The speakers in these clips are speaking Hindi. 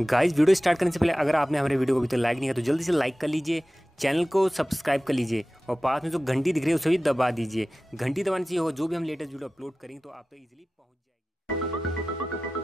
गाइस वीडियो स्टार्ट करने से पहले अगर आपने हमारे वीडियो को अभी तक लाइक नहीं किया तो जल्दी से लाइक कर लीजिए चैनल को सब्सक्राइब कर लीजिए और पास में जो घंटी दिख रही है, उसे भी दबा दीजिए। घंटी दबाने से हो, जो भी हम लेटेस्ट वीडियो अपलोड करेंगे तो आप तक ईजिली पहुँच जाएगी।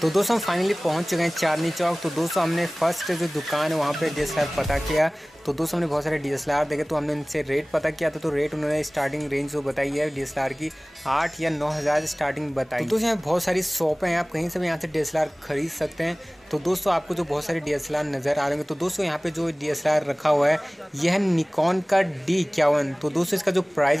तो दोस्तों, हम फाइनली पहुँच चुके हैं चांदनी चौक। तो दोस्तों, हमने फ़र्स्ट जो दुकान है, वहाँ पे डी पता किया। तो दोस्तों, हमने बहुत सारे डी एस देखे तो हमने उनसे रेट पता किया था। तो रेट उन्होंने स्टार्टिंग रेंज जो बताई है डीएसएलआर की, आठ या नौ हज़ार स्टार्टिंग बताई। तो दोस्तों, यहाँ बहुत सारी शॉप हैं, आप कहीं से भी यहाँ से डीएसएलआर खरीद सकते हैं। तो दोस्तों, आपको जो बहुत सारे DSLR नज़र आ रहे हैं तो दोस्तों, यहाँ पे जो डीएसएलआर रखा हुआ है, यह है निकॉन का डी इक्यावन। तो दोस्तों, इसका जो प्राइस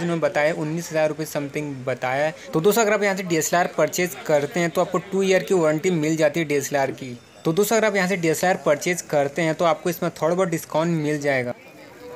उन्होंने बताया उन्नीस हज़ार रुपये समथिंग बताया है। तो दोस्तों, अगर आप यहाँ से डी परचेज करते हैं तो आपको टू ईयर की वारंटी मिल जाती है डीएसएलआर की। तो दोस्तों, अगर आप यहाँ से डी परचेज करते हैं तो आपको इसमें थोड़ा बहुत डिस्काउंट मिल जाएगा।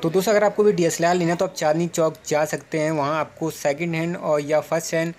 तो दोस्तों, अगर आपको भी डीएसएलआर लेना है तो आप चांदनी चौक जा सकते हैं। वहाँ आपको सेकेंड हैंड और या फ़र्स्ट हैंड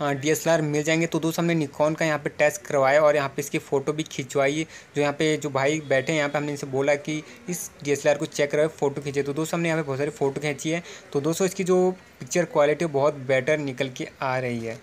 डी एस मिल जाएँगे। तो दोस्तों, हमने निकॉन का यहाँ पे टेस्ट करवाया और यहाँ पे इसकी फ़ोटो भी खिंचवाई। जो यहाँ पे जो भाई बैठे हैं, यहाँ पे हमने इनसे बोला कि इस डी एस को चेक करवाए फ़ोटो खींचे। तो दोस्तों, हमने यहाँ पे बहुत सारी फ़ोटो खींची है। तो दोस्तों, इसकी जो पिक्चर क्वालिटी बहुत बेटर निकल के आ रही है।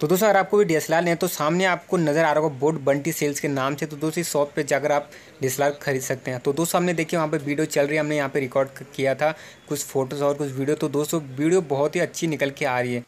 तो दोस्तों, अगर आपको भी डी लें तो सामने आपको नज़र आ रहा होगा बोर्ड बंटी सेल्स के नाम से। तो दोस्तों, इस शॉप पे जाकर आप डीएसएलआर खरीद सकते हैं। तो दोस्तों, हमने देखिए, वहाँ पे वीडियो चल रही है। हमने यहाँ पे रिकॉर्ड किया था कुछ फ़ोटोज़ और कुछ वीडियो तो दोस्तों वीडियो बहुत ही अच्छी निकल के आ रही है।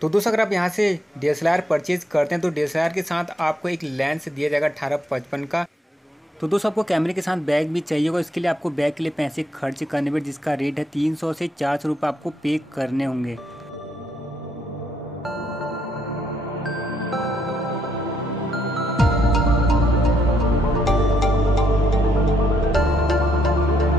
तो दोस्तों, अगर आप यहाँ से डी एस परचेज़ करते हैं तो DSLR के साथ आपको एक लेंस दिया जाएगा अठारह पचपन का। तो दोस्तों, आपको कैमरे के साथ बैग भी चाहिए होगा। इसके लिए आपको बैग के लिए पैसे खर्च करने पर जिसका रेट है तीन सौ से चार सौ रुपये आपको पे करने होंगे।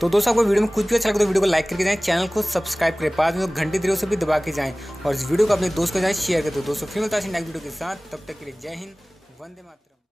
तो दोस्तों, आपको वीडियो में कुछ भी अच्छा लगे तो वीडियो को लाइक करके जाएँ चैनल को सब्सक्राइब करें, पास में घंटे देर से भी दबा के जाएँ और इस वीडियो को अपने दोस्त को जाएँ शेयर करें तो दोस्तों, फिर मिलता है नेक्स्ट वीडियो के साथ, तब तक के लिए जय हिंद, वंदे मातरम।